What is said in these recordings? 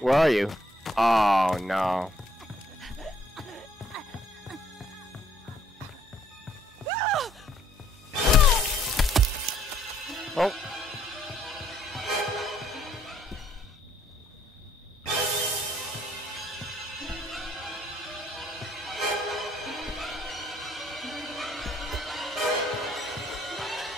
Where are you? Oh no.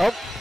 Oh.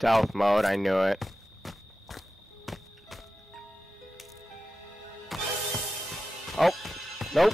Stealth mode, I knew it. Oh, nope.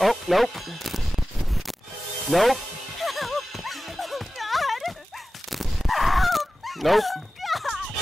Oh, nope. Nope. Help! Oh God! Help! Nope. God!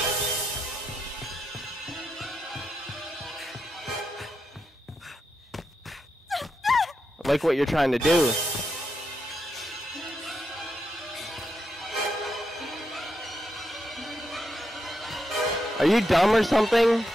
I like what you're trying to do. Are you dumb or something?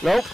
Nope.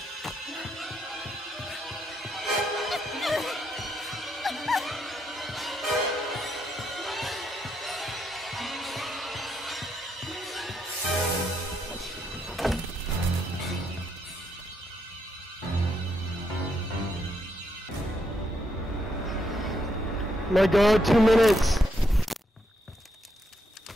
My god, two minutes.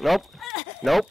Nope. Nope.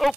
Oh!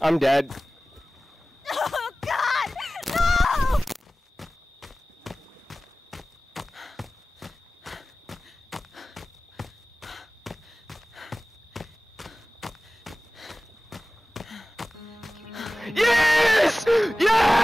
I'm dead. Yes! Yes!